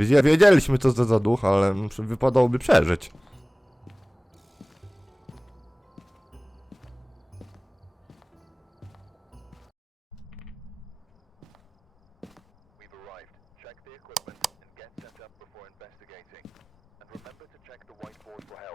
Wiedzieliśmy co to za duch, ale wypadałoby przeżyć.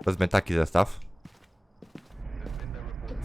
Wezmę taki zestaw.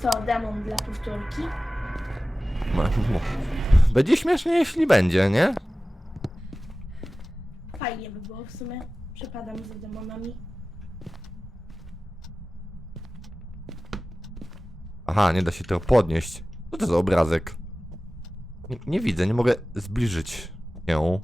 Co, demon dla powtórki? Będzie śmiesznie, jeśli będzie, nie? By było w sumie. Przepadam za demonami. Aha, nie da się tego podnieść. Co to za obrazek? Nie, nie widzę, nie mogę zbliżyć ją.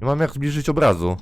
Nie mam jak zbliżyć obrazu.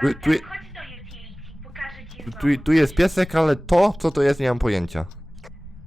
Tu, tu, Chodź do utility, pokażę ci tu, tu, tu jest piesek, ale to, co to jest, nie mam pojęcia.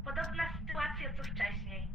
Podobna sytuacja co wcześniej.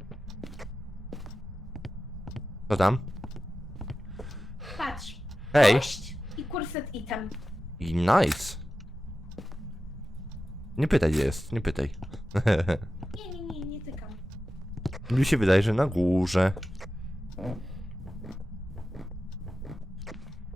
Co tam? Hej! Kość i kurset item. I nice. Nie pytaj gdzie jest, nie pytaj. Nie, nie, nie, nie tykam. Mi się wydaje, że na górze.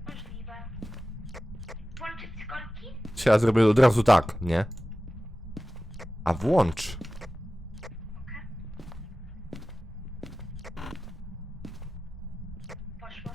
Możliwe. Włączyć skorki? Trzeba zrobić od razu tak, nie? A włącz. Okej. Poszło.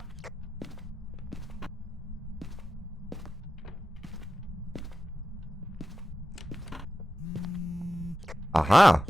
Aha!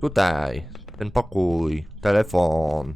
Tutaj. Ten pokój. Telefon.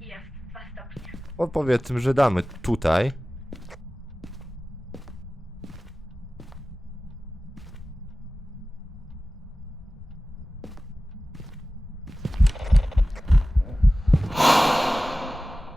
Jest, dwa stopnie. O, powiedzmy, że damy tutaj.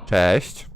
Cześć.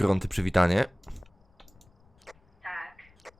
Grąty przywitanie. Tak.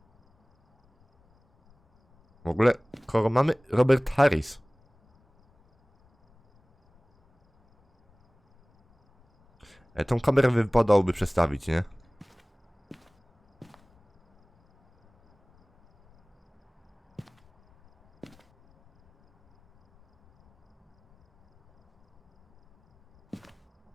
W ogóle, kogo mamy? Robert Harris. E, tą kamerę wypadałoby przestawić, nie?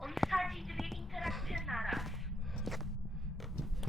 On wsadzi dwie interakcje naraz.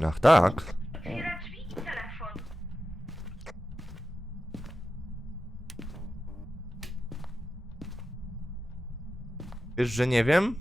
Ach tak. Wiesz, że nie wiem?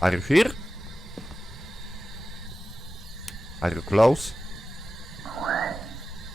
Are you here? Are you close?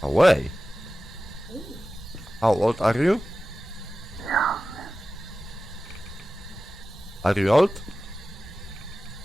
Away. How old are you? Are you old?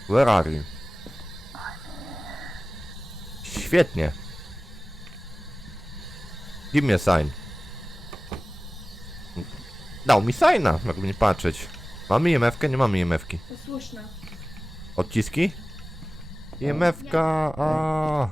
Where are you? Świetnie. Give me a sign. Dał mi signa, jakby nie patrzeć. Mamy IMF-kę? Nie mamy IMF-ki. Posłuszna. Odciski? IMF-ka, a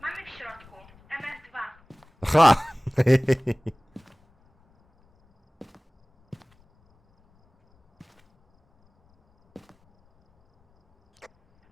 Mamy w środku. MS2. Aha!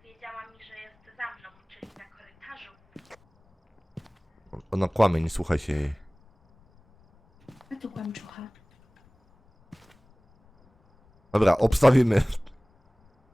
Wiedziała mi, że jest za mną, czyli na korytarzu. Ona kłamie, nie słuchaj się jej. A tu kłamczucha. Dobra, obstawimy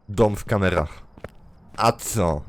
dom w kamerach. A co?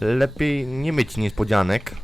Lepiej nie mieć niespodzianek.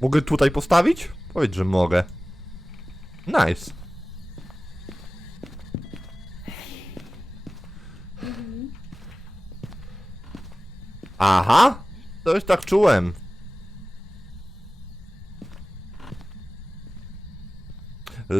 Mogę tutaj postawić? Powiedz, że mogę. Nice. Aha! Już tak czułem.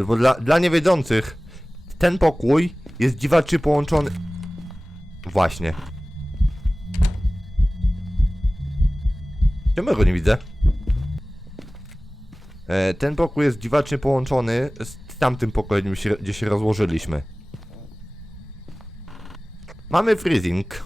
Bo dla, dla niewiedzących, ten pokój jest dziwacznie połączony. Właśnie. Czemu ja go nie widzę? E, ten pokój jest dziwacznie połączony z tamtym pokojem, gdzie się, rozłożyliśmy. Mamy freezing.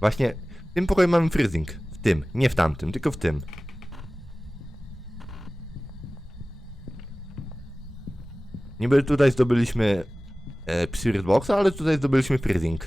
Właśnie w tym pokoju mamy freezing. W tym, nie w tamtym, tylko w tym. Niby tutaj zdobyliśmy e, Spirit ale tutaj zdobyliśmy freezing.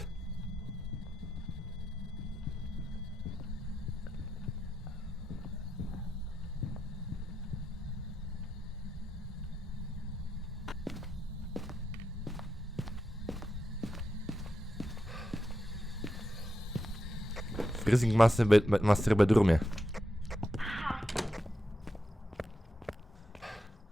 Freezing master, be master bedroomie.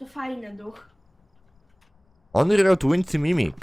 To fajny duch. Unreal Twins Mimic.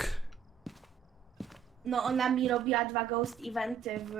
No ona mi robiła dwa ghost eventy w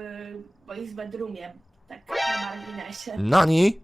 Boys Bedroomie. Tak na marginesie. Nani?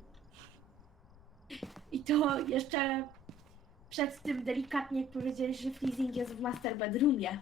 I to jeszcze przed tym delikatnie powiedzieli, że freezing jest w master bedroomie.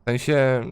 W sensie...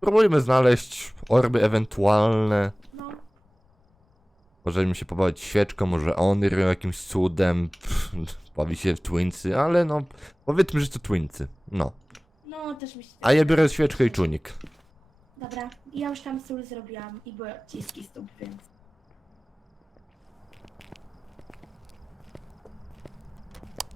Próbujmy znaleźć orby ewentualne. Możemy się pobawić świeczką, może Onry jakimś cudem. Pff, bawi się w Twinsy, ale no... Powiedzmy, że to Twinsy. No. no też mi się A ja biorę świeczkę i czunik. Dobra, ja już tam sól zrobiłam i były odciski stóp, więc...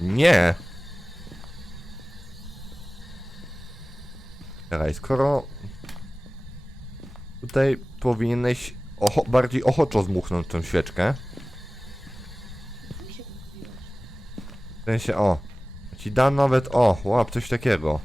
Nie! Czekaj, skoro... Tutaj powinieneś bardziej ochoczo zmuchnąć tą świeczkę. W sensie, o. Ci dam nawet, o, łap, coś takiego.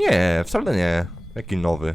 Nie, wcale nie. Jaki nowy?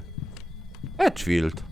Edgefield.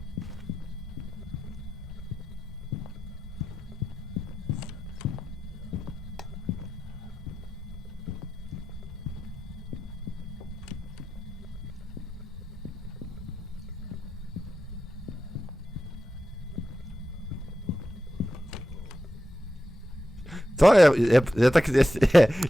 Co? Ja, ja, ja, tak, ja,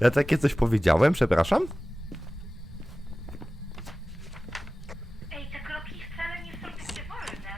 ja takie coś powiedziałem, przepraszam? Ej, te kroki wcale nie są takie wolne.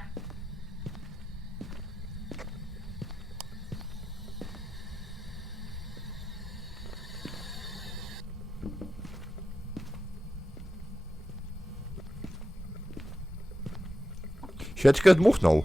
Świeczkę dmuchnął.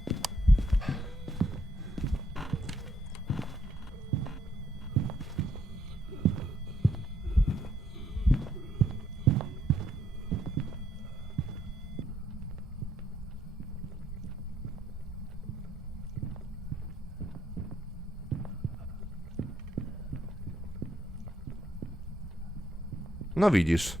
No widzisz.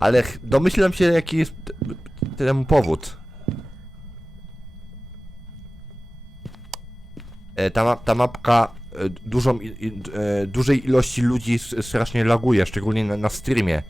Ale domyślam się, jaki jest t- temu powód. E, ta, ta mapka e, dużą, e, dużej ilości ludzi strasznie laguje, szczególnie na, na streamie.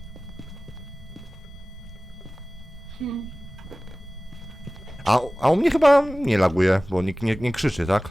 A, a u mnie chyba nie laguje, bo nikt nie, nie krzyczy, tak?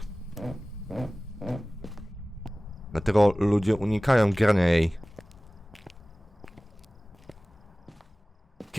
Dlatego ludzie unikają grania jej.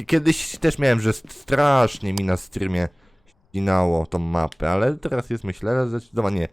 Kiedyś też miałem, że strasznie mi na streamie ścinało tą mapę, ale teraz jest myślę zdecydowanie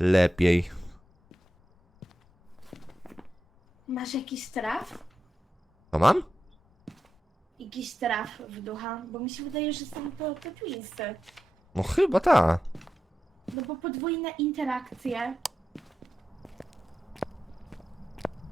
lepiej. Masz jakiś straf? To mam? Jakiś straf w ducha? Bo mi się wydaje, że są to, to twinsy. No chyba ta. No bo podwójne interakcje.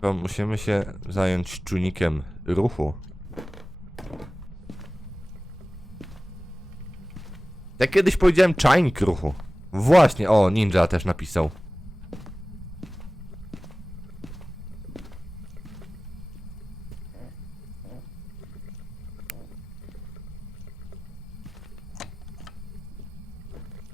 To musimy się zająć czujnikiem ruchu. Ja kiedyś powiedziałem czajnik ruchu. Właśnie, o, Ninja też napisał.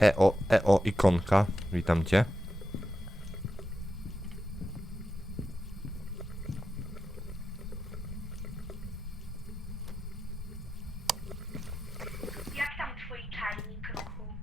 EO, EO ikonka, witam cię. Jak tam twój czajnik ruchu?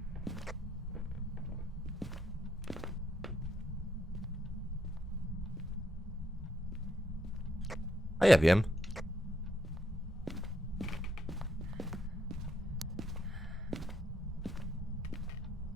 A ja wiem.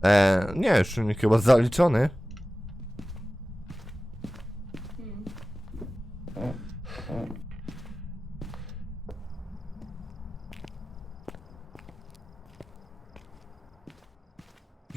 E, nie, już chyba zaliczony.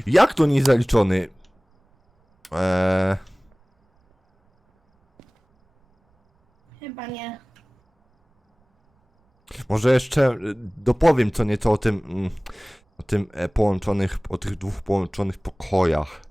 Jak to nie zaliczony? Eee, Chyba nie. może jeszcze dopowiem co nieco o tym, mm, o tym e, połączonych, o tych dwóch połączonych pokojach.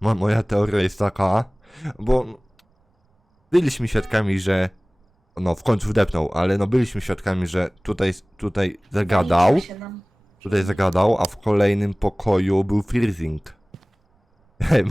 Mo, moja teoria jest taka, bo byliśmy świadkami, że no w końcu wdepnął, ale no byliśmy świadkami, że tutaj, tutaj zagadał. Tutaj zagadał, a w kolejnym pokoju był freezing.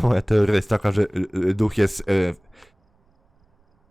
Moja teoria jest taka, że y, y, duch jest y,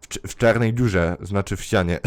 w, w czarnej dziurze, znaczy w ścianie.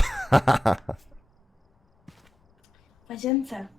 W łazience.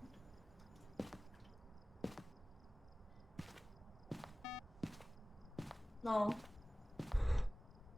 No,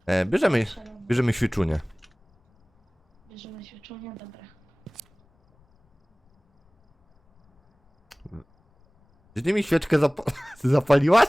E, bierzemy, bierzemy świeczunię. Bierzemy świeczenie, dobra. Czy ty mi świeczkę zap zapaliłaś?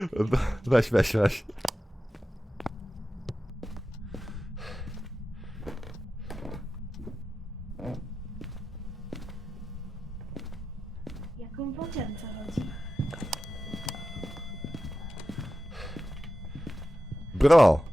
We- weź, weź, weź. at all.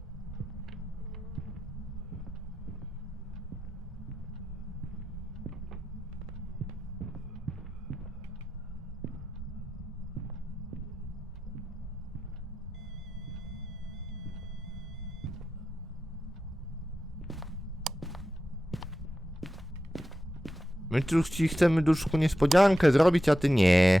My tu ci chcemy duszku niespodziankę zrobić, a ty nie.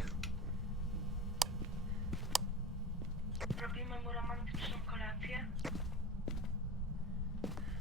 Robimy mu romantyczną kolację?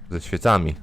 Ze świecami.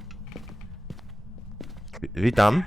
Wi- Witam.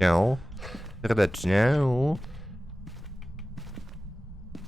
Cię. Serdecznie.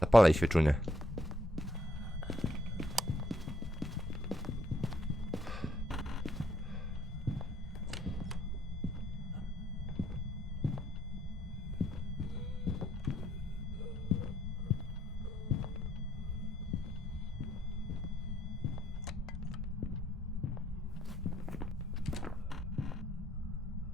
Zapalaj świeczunię.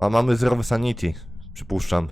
A mamy zerowy sanity. Przypuszczam.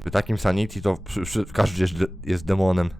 Przy takim sanity to przy, przy, każdy jest, jest demonem.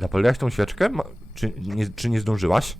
Zapaliłaś tą świeczkę? Ma, czy, nie, czy nie zdążyłaś?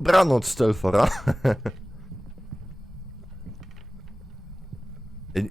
Branoc Stelfora.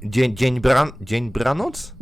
Dzień, dzień, bran, dzień Branoc?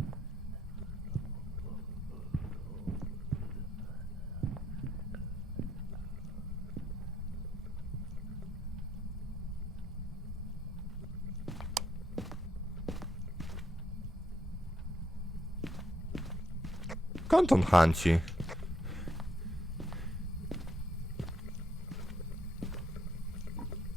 Skąd on hanci?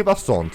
Chyba stąd.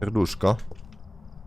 Serduszko.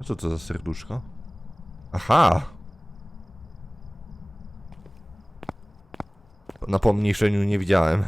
A co to za serduszko? Aha! Na pomniejszeniu nie widziałem.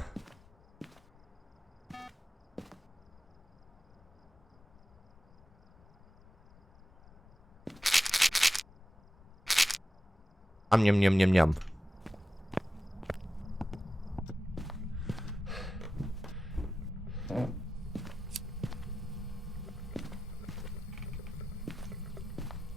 A mniam, mniam, mniam, mniam.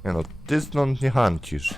Nie no, ty stąd nie hancisz.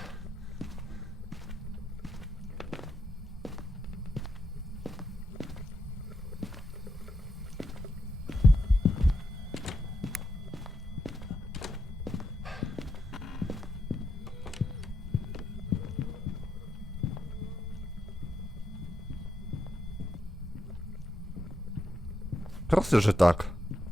Proste, że tak.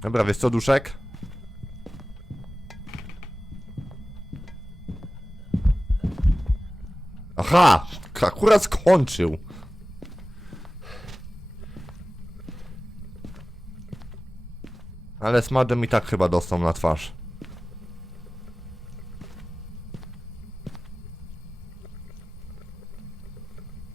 Dobra, wiesz co, duszek? Aha! Akurat skończył. Ale smadem i tak chyba dostał na twarz.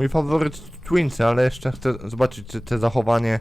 Mój faworyt Twinsy, ale jeszcze chcę zobaczyć czy te zachowanie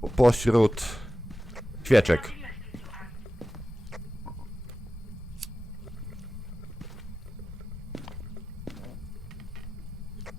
po- pośród świeczek.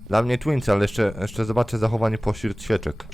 Dla mnie Twinsy, ale jeszcze, jeszcze zobaczę zachowanie pośród świeczek.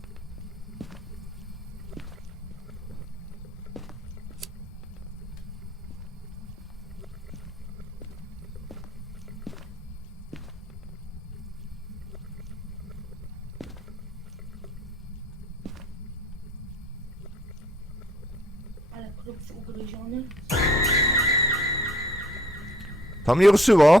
To mnie ruszyło.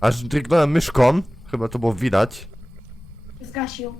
Aż drgnąłem myszką. Chyba to było widać. Zgasił.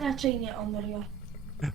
Raczej nie Onryo.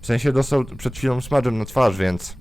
W sensie dostał przed chwilą smażem na twarz, więc...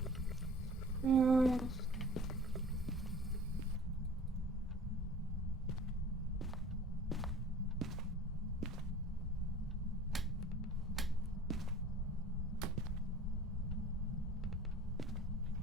Mm.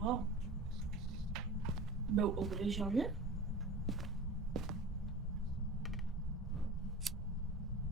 O. Był ugryziony?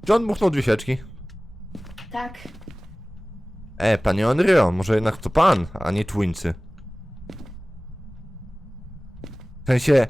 John buchnął dwie świeczki. Tak. E, panie Onryo, może jednak to pan, a nie Twinsy. W sensie...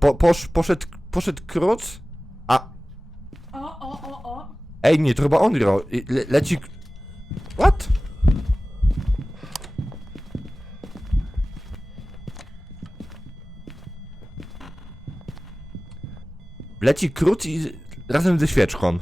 Po, posz, poszedł, poszedł Kruc, a... O, o, o, o. Ej, nie, to chyba Onryo. Le, leci... What? Leci Kruc i razem ze świeczką.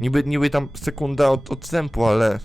Niby, niby tam sekunda od odstępu, ale...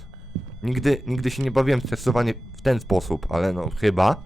Nigdy, nigdy się nie bawiłem stresowanie w ten sposób, ale no, chyba.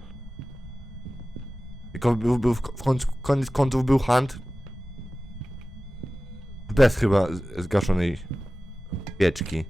Tylko był, był w w końcu, koniec końców był Hunt. Bez chyba zgaszonej świeczki.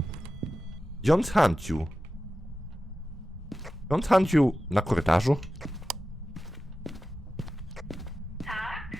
Gdzie on zhancił? On zhancił na korytarzu? Tak?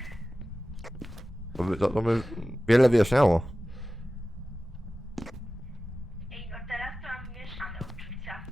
by, to, by wiele wyjaśniało. Ej, no teraz to mam mieszane uczucia.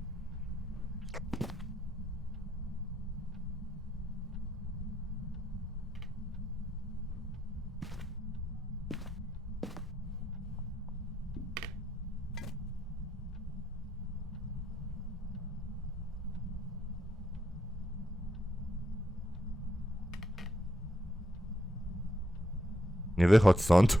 Nie wychodź stąd.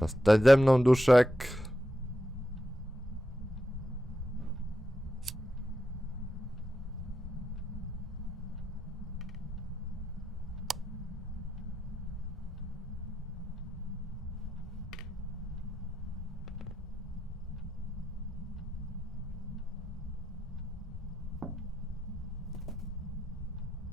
Zostań ze mną, duszek.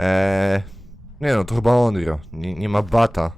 Eee, nie no, to chyba Onryo. Nie, nie ma bata.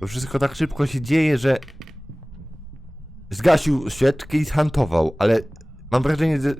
To wszystko tak szybko się dzieje, że zgasił świeczkę i zhantował, ale mam wrażenie, że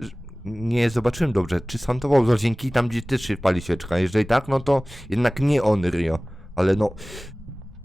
nie zobaczyłem dobrze, czy zhantował łazienki tam, gdzie też się pali świeczka. Jeżeli tak, no to jednak nie on, Rio. Ale no,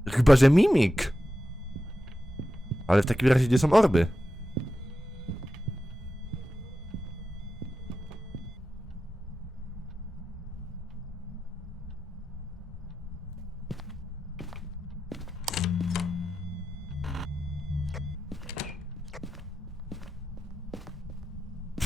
chyba, że mimik. Ale w takim razie, gdzie są orby?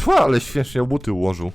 Pfu, ale śmiesznie buty ułożył.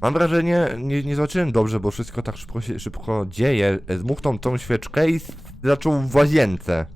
Mam wrażenie, nie, nie zobaczyłem dobrze, bo wszystko tak szybko się szybko dzieje. Zmuchnął tą świeczkę i zaczął w łazience.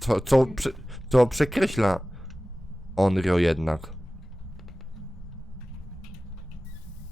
Co, co, prze, co przekreśla Onryo jednak.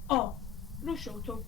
O, ruszył tu.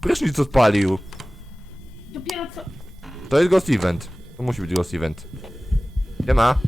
Prysznic odpalił. Dopiero co... To jest Ghost Event. To musi być Ghost Event. Nie ma.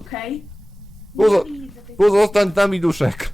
Okej. Tu zo- Nie widzę tej- Tu zostań z nami duszek.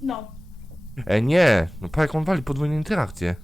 No. E, nie. No pa jak on wali podwójne interakcje.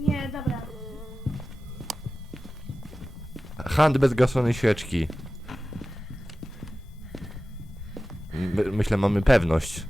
Nie, dobra. Hand bez gaszonej świeczki. My, myślę, mamy pewność.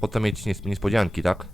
Potem mieć nies niespodzianki, tak?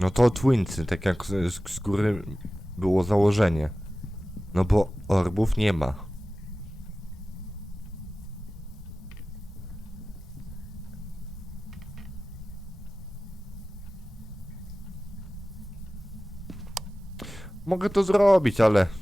No to Twinsy, tak jak z, z góry było założenie. No bo orbów nie ma. Mogę to zrobić, ale...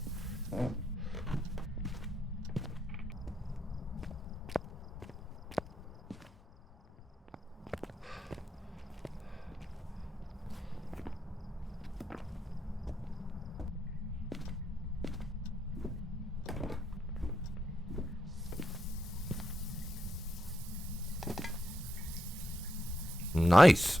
Nice.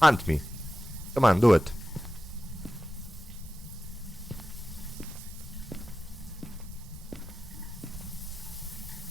Hunt me. Come on, do it.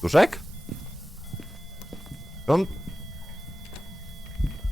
Duszek? On...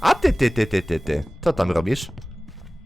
A ty, ty, ty, ty, ty, ty. Co tam robisz?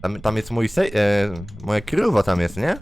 Tam, tam jest mój sej... E, moja kieruwa tam jest, nie?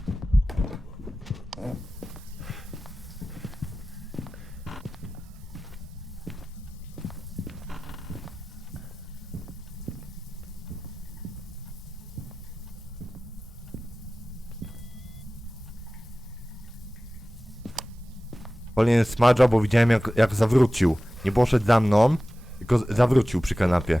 Paliłem smadża, bo widziałem jak, jak zawrócił. Nie poszedł za mną, tylko zawrócił przy kanapie.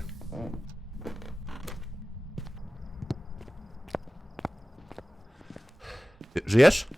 Żyjesz?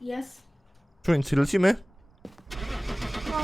Jest. Czując, lecimy? No,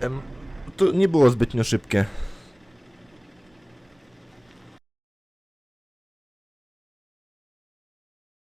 Em, to nie było zbytnio szybkie.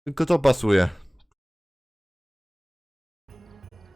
Tylko to pasuje.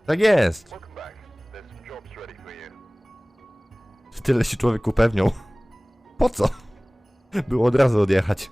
Tak jest. Tyle się człowiek upewniał. Po co? Było od razu odjechać.